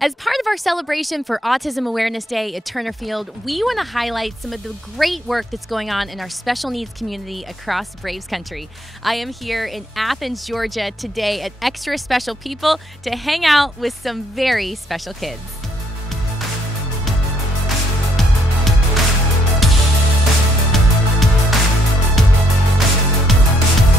As part of our celebration for Autism Awareness Day at Turner Field, we want to highlight some of the great work that's going on in our special needs community across Braves country. I am here in Athens, Georgia today at Extra Special People to hang out with some very special kids.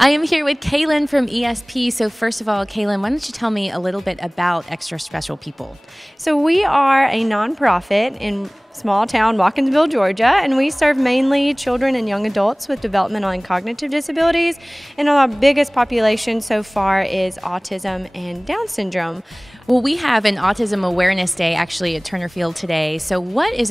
I am here with Kaylin from ESP. So, first of all, Kaylin, why don't you tell me a little bit about Extra Special People? So, we are a nonprofit in small town Watkinsville, Georgia, and we serve mainly children and young adults with developmental and cognitive disabilities. And our biggest population so far is autism and Down syndrome. Well, we have an Autism Awareness Day actually at Turner Field today. So, what is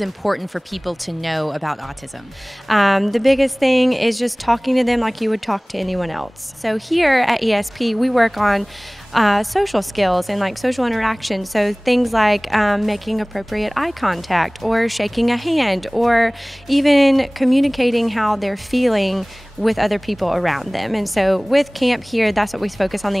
important for people to know about autism? Um, the biggest thing is just talking to them like you would talk to anyone else. So, here at ESP, we work on uh, social skills and like social interaction. So things like um, making appropriate eye contact or shaking a hand or even communicating how they're feeling with other people around them. And so with camp here, that's what we focus on the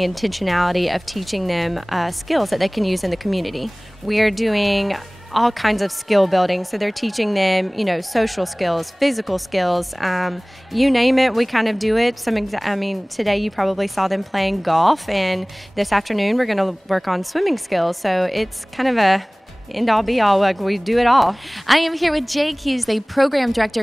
intentionality of teaching them uh, skills that they can use in the community. We're doing all kinds of skill building. So they're teaching them, you know, social skills, physical skills, um, you name it. We kind of do it. Some, exa- I mean, today you probably saw them playing golf, and this afternoon we're going to work on swimming skills. So it's kind of a end all be all. Like we do it all. I am here with Jake. He's the program director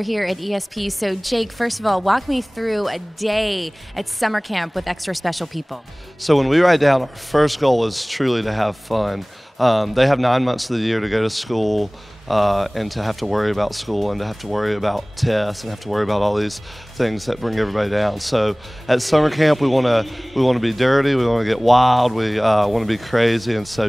here at ESP. So, Jake, first of all, walk me through a day at summer camp with extra special people. So, when we write down, our first goal is truly to have fun. Um, they have nine months of the year to go to school uh, and to have to worry about school and to have to worry about tests and have to worry about all these things that bring everybody down. So at summer camp, we want to we want to be dirty, we want to get wild, we uh, want to be crazy, and so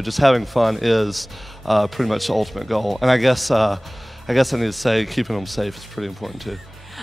just having fun is uh, pretty much the ultimate goal. And I guess uh, I guess I need to say keeping them safe is pretty important too.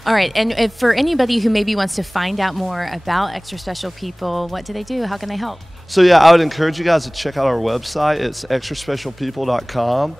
All right, and for anybody who maybe wants to find out more about Extra Special People, what do they do? How can they help? So yeah, I would encourage you guys to check out our website. It's extraspecialpeople.com,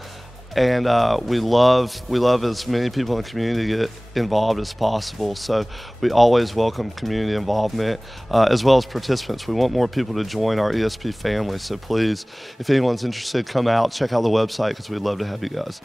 and uh, we love we love as many people in the community get involved as possible. So we always welcome community involvement uh, as well as participants. We want more people to join our ESP family. So please, if anyone's interested, come out, check out the website because we'd love to have you guys.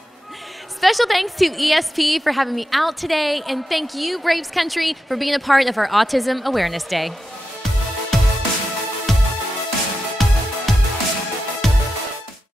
Special thanks to ESP for having me out today, and thank you, Braves Country, for being a part of our Autism Awareness Day.